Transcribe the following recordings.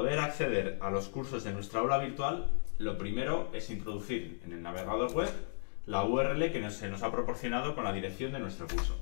poder acceder a los cursos de nuestra aula virtual, lo primero es introducir en el navegador web la URL que se nos ha proporcionado con la dirección de nuestro curso.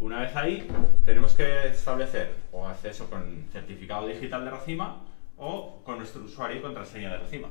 Una vez ahí, tenemos que establecer o acceso con certificado digital de Racima o con nuestro usuario y contraseña de Racima.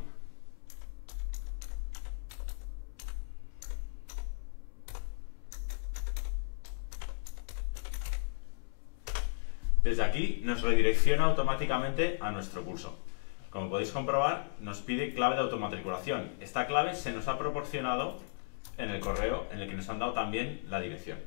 Desde aquí nos redirecciona automáticamente a nuestro curso. Como podéis comprobar, nos pide clave de automatriculación. Esta clave se nos ha proporcionado en el correo en el que nos han dado también la dirección.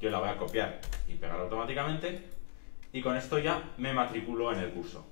Yo la voy a copiar y pegar automáticamente y con esto ya me matriculo en el curso.